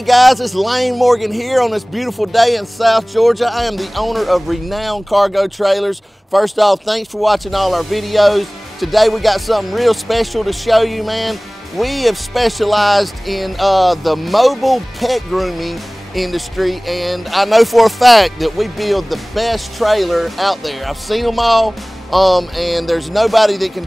Hey guys, it's Lane Morgan here on this beautiful day in South Georgia. I am the owner of Renown Cargo Trailers. First off, thanks for watching all our videos. Today we got something real special to show you, man. We have specialized in uh, the mobile pet grooming industry and I know for a fact that we build the best trailer out there. I've seen them all um, and there's nobody that can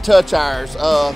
touch ours. Uh,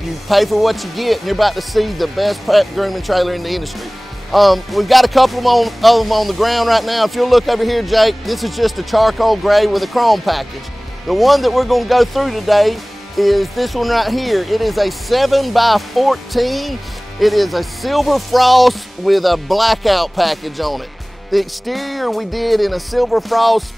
you pay for what you get and you're about to see the best pet grooming trailer in the industry. Um, we've got a couple of them, on, of them on the ground right now. If you'll look over here, Jake, this is just a charcoal gray with a chrome package. The one that we're gonna go through today is this one right here. It is a seven by 14. It is a silver frost with a blackout package on it. The exterior we did in a silver frost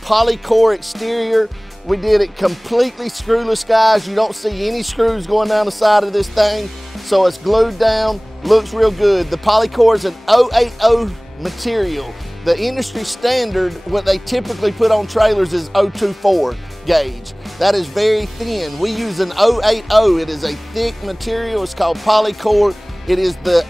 polycore exterior we did it completely screwless, guys. You don't see any screws going down the side of this thing. So it's glued down, looks real good. The Polycore is an 080 material. The industry standard, what they typically put on trailers is 024 gauge. That is very thin. We use an 080. It is a thick material. It's called Polycore. It is the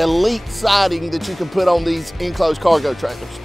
elite siding that you can put on these enclosed cargo trailers.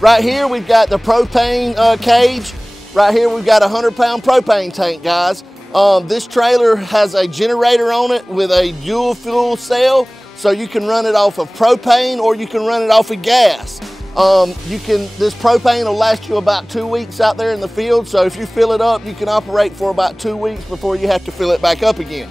Right here, we've got the propane uh, cage. Right here, we've got a 100 pound propane tank, guys. Um, this trailer has a generator on it with a dual fuel cell, so you can run it off of propane or you can run it off of gas. Um, you can, this propane will last you about two weeks out there in the field, so if you fill it up, you can operate for about two weeks before you have to fill it back up again.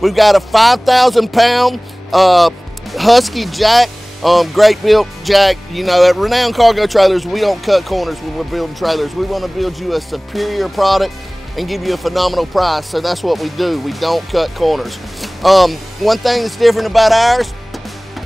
We've got a 5,000 pound uh, Husky jack um, great built jack. You know, at Renown Cargo Trailers, we don't cut corners when we're building trailers. We want to build you a superior product and give you a phenomenal price. So that's what we do. We don't cut corners. Um, one thing that's different about ours,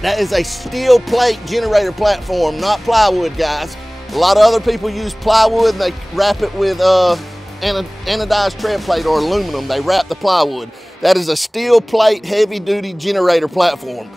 that is a steel plate generator platform, not plywood, guys. A lot of other people use plywood and they wrap it with uh, anodized tread plate or aluminum. They wrap the plywood. That is a steel plate, heavy duty generator platform.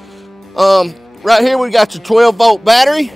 Um, Right here we got your 12 volt battery.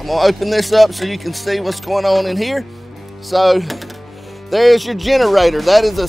I'm gonna open this up so you can see what's going on in here. So there's your generator. That is a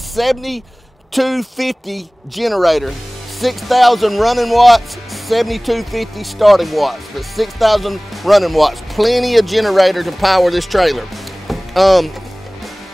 7250 generator. 6,000 running watts, 7250 starting watts, but 6,000 running watts. Plenty of generator to power this trailer. Um,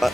a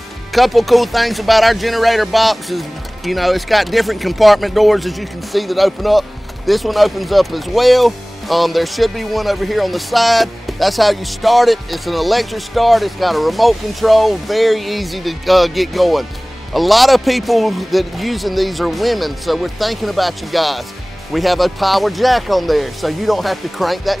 couple cool things about our generator box is, you know, it's got different compartment doors as you can see that open up. This one opens up as well. Um, there should be one over here on the side. That's how you start it. It's an electric start. It's got a remote control, very easy to uh, get going. A lot of people that using these are women, so we're thinking about you guys. We have a power jack on there, so you don't have to crank that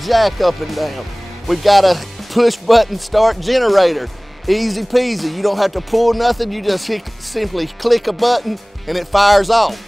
jack up and down. We've got a push button start generator. Easy peasy. You don't have to pull nothing. You just hit, simply click a button and it fires off.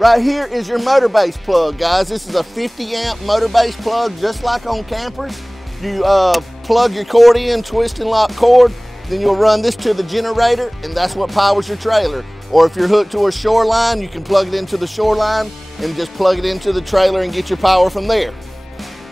Right here is your motor base plug, guys. This is a 50 amp motor base plug, just like on campers. You uh, plug your cord in, twist and lock cord, then you'll run this to the generator, and that's what powers your trailer. Or if you're hooked to a shoreline, you can plug it into the shoreline and just plug it into the trailer and get your power from there.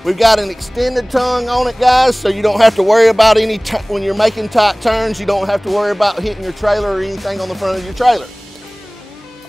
We've got an extended tongue on it, guys, so you don't have to worry about any, when you're making tight turns, you don't have to worry about hitting your trailer or anything on the front of your trailer.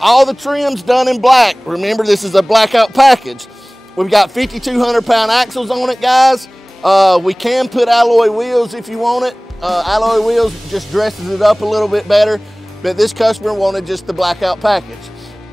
All the trim's done in black. Remember, this is a blackout package. We've got 5,200 pound axles on it, guys. Uh, we can put alloy wheels if you want it. Uh, alloy wheels just dresses it up a little bit better, but this customer wanted just the blackout package.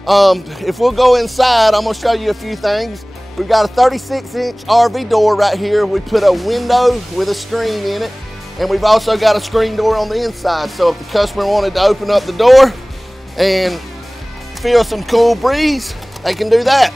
Um, if we'll go inside, I'm gonna show you a few things. We've got a 36 inch RV door right here. We put a window with a screen in it, and we've also got a screen door on the inside. So if the customer wanted to open up the door and feel some cool breeze, they can do that.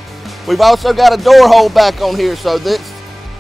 We've also got a door hold back on here, so this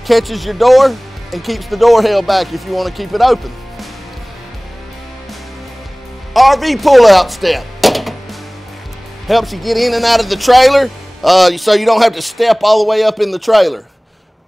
catches your door and keeps the door held back if you want to keep it open. RV pull-out step. Helps you get in and out of the trailer uh, so you don't have to step all the way up in the trailer.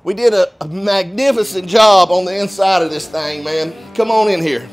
We did a, a magnificent job on the inside of this thing, man. Come on in here.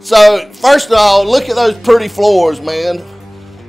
So first of all, look at those pretty floors, man.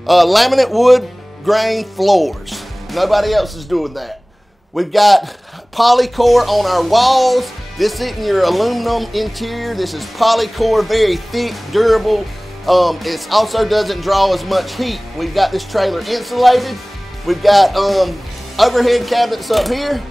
Uh, laminate wood grain floors. Nobody else is doing that. We've got polycore on our walls. This isn't your aluminum interior. This is polycore, very thick, durable. Um, it also doesn't draw as much heat. We've got this trailer insulated. We've got um, overhead cabinets up here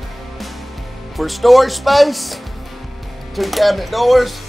for storage space. Two cabinet doors.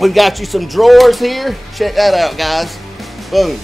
We've got you some drawers here. Check that out, guys. Boom.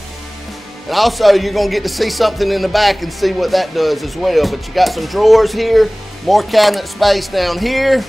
And also, you're going to get to see something in the back and see what that does as well. But you got some drawers here, more cabinet space down here.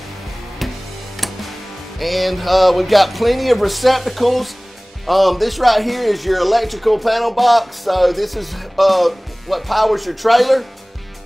And uh, we've got plenty of receptacles. Um, this right here is your electrical panel box. So this is uh, what powers your trailer.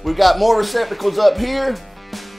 We've got more receptacles up here.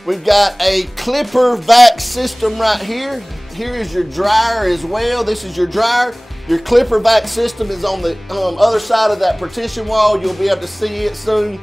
We've got a clipper vac system right here. Here is your dryer as well. This is your dryer. Your clipper vac system is on the um, other side of that partition wall. You'll be able to see it soon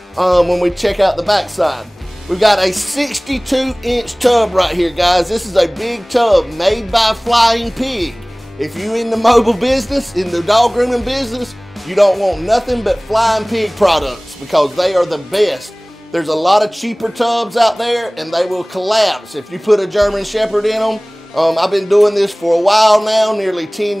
um, when we check out the back side. We've got a 62 inch tub right here, guys. This is a big tub made by Flying Pig. If you in the mobile business, in the dog grooming business, you don't want nothing but Flying Pig products because they are the best. There's a lot of cheaper tubs out there and they will collapse if you put a German Shepherd in them. Um, I've been doing this for a while now, nearly 10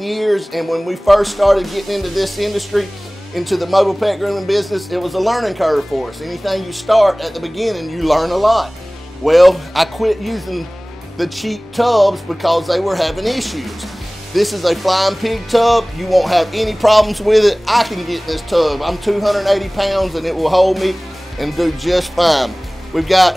years, and when we first started getting into this industry, into the mobile pet grooming business, it was a learning curve for us. Anything you start at the beginning, you learn a lot. Well, I quit using the cheap tubs because they were having issues. This is a flying pig tub. You won't have any problems with it. I can get this tub. I'm 280 pounds and it will hold me and do just fine. We've got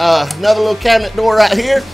uh, another little cabinet door right here.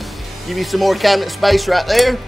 Give you some more cabinet space right there.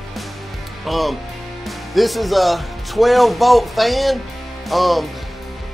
Um, this is a 12 volt fan, um,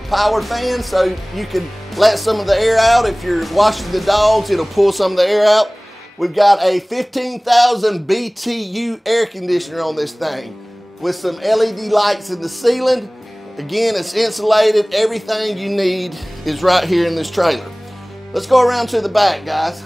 powered fan, so you can let some of the air out. If you're washing the dogs, it'll pull some of the air out. We've got a 15,000 BTU air conditioner on this thing with some LED lights in the ceiling. Again, it's insulated. Everything you need is right here in this trailer. Let's go around to the back, guys.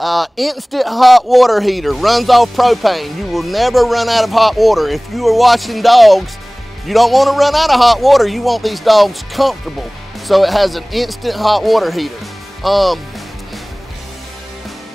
Uh, instant hot water heater runs off propane. You will never run out of hot water. If you are watching dogs, you don't want to run out of hot water. You want these dogs comfortable. So it has an instant hot water heater. Um,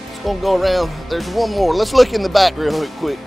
it's gonna go around. There's one more. Let's look in the back real quick.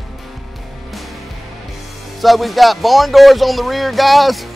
So we've got barn doors on the rear, guys.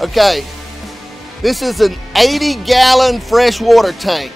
Okay, this is an 80 gallon freshwater tank.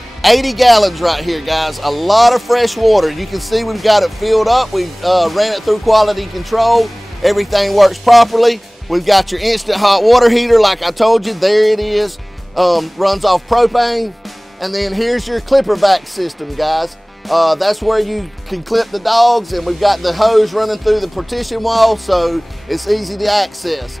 80 gallons right here, guys. A lot of fresh water. You can see we've got it filled up. We've uh, ran it through quality control. Everything works properly. We've got your instant hot water heater, like I told you, there it is. Um, runs off propane. And then here's your clipper vac system, guys. Uh, that's where you can clip the dogs and we've got the hose running through the partition wall so it's easy to access.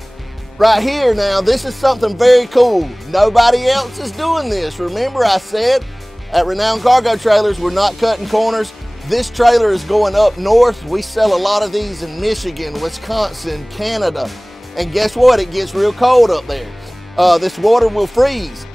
Right here now, this is something very cool. Nobody else is doing this. Remember I said at Renown Cargo Trailers, we're not cutting corners. This trailer is going up north. We sell a lot of these in Michigan, Wisconsin, Canada, and guess what? It gets real cold up there. Uh, this water will freeze.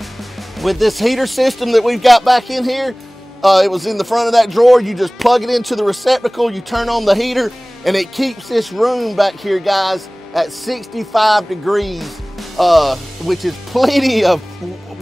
With this heater system that we've got back in here, uh, it was in the front of that drawer. You just plug it into the receptacle, you turn on the heater, and it keeps this room back here, guys, at 65 degrees, uh, which is plenty of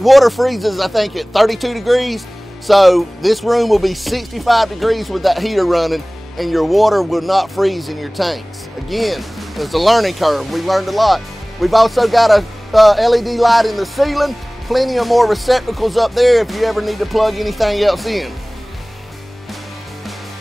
water freezes, I think, at 32 degrees. So this room will be 65 degrees with that heater running and your water will not freeze in your tanks. Again, it's a learning curve. We learned a lot. We've also got a uh, LED light in the ceiling, plenty of more receptacles up there if you ever need to plug anything else in.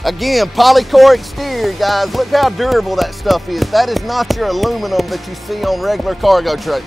Again, polycore exterior, guys. Look how durable that stuff is. That is not your aluminum that you see on regular cargo trailers.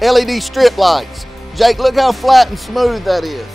LED strip lights. Jake, look how flat and smooth that is.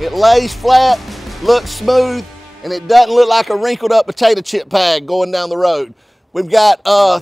It lays flat, looks smooth, and it doesn't look like a wrinkled up potato chip bag going down the road. We've got uh,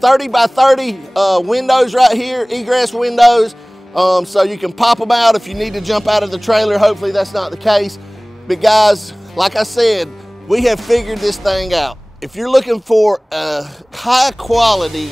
30 by 30 uh, windows right here, egress windows, um, so you can pop them out if you need to jump out of the trailer. Hopefully that's not the case. But guys, like I said, we have figured this thing out. If you're looking for a high quality,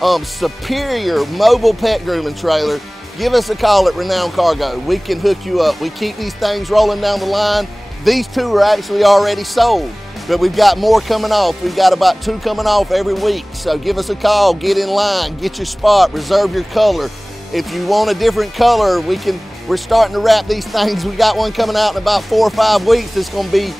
um, superior mobile pet grooming trailer, give us a call at Renown Cargo. We can hook you up. We keep these things rolling down the line. These two are actually already sold but we've got more coming off. We've got about two coming off every week. So give us a call, get in line, get your spot, reserve your color. If you want a different color, we can, we're starting to wrap these things. We got one coming out in about four or five weeks. It's gonna be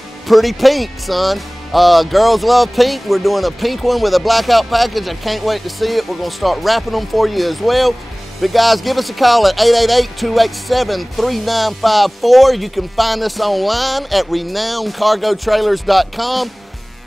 pretty pink, son. Uh, girls love pink. We're doing a pink one with a blackout package. I can't wait to see it. We're gonna start wrapping them for you as well. But guys, give us a call at 888-287-3954. You can find us online at renowncargotrailers.com.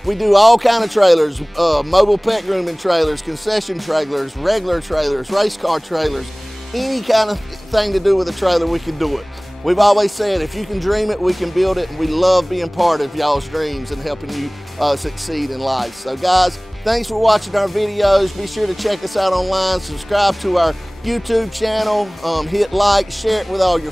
We do all kind of trailers, uh, mobile pet grooming trailers, concession trailers, regular trailers, race car trailers, any kind of thing to do with a trailer, we can do it. We've always said if you can dream it, we can build it, and we love being part of y'all's dreams and helping you uh, succeed in life. So guys, thanks for watching our videos. Be sure to check us out online, subscribe to our YouTube channel, um, hit like, share it with all your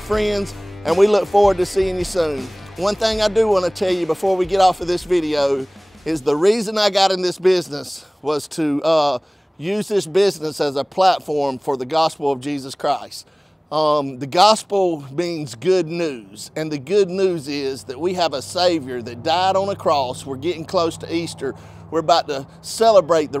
friends, and we look forward to seeing you soon. One thing I do want to tell you before we get off of this video is the reason I got in this business was to uh, use this business as a platform for the gospel of Jesus Christ. Um, the gospel means good news, and the good news is that we have a Savior that died on a cross. We're getting close to Easter. We're about to celebrate the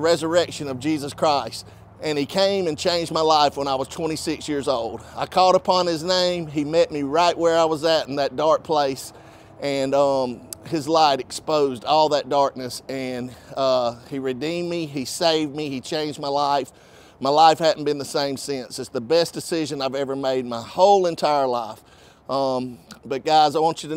resurrection of Jesus Christ and he came and changed my life when I was 26 years old. I called upon his name. He met me right where I was at in that dark place, and um, his light exposed all that darkness, and uh, he redeemed me. He saved me. He changed my life. My life hadn't been the same since. It's the best decision I've ever made my whole entire life. Um, but guys, I want you to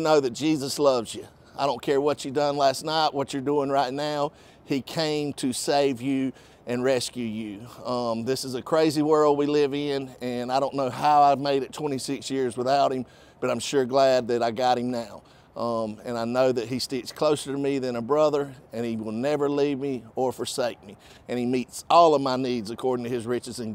know that Jesus loves you. I don't care what you done last night, what you're doing right now. He came to save you and rescue you. Um, this is a crazy world we live in, and I don't know how I've made it 26 years without him, but I'm sure glad that I got him now. Um, and I know that he sticks closer to me than a brother, and he will never leave me or forsake me. And he meets all of my needs according to his riches and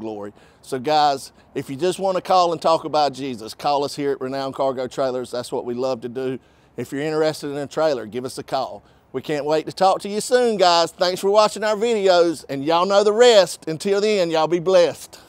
glory. So, guys, if you just want to call and talk about Jesus, call us here at Renown Cargo Trailers. That's what we love to do. If you're interested in a trailer, give us a call. We can't wait to talk to you soon, guys. Thanks for watching our videos, and y'all know the rest. Until then, y'all be blessed.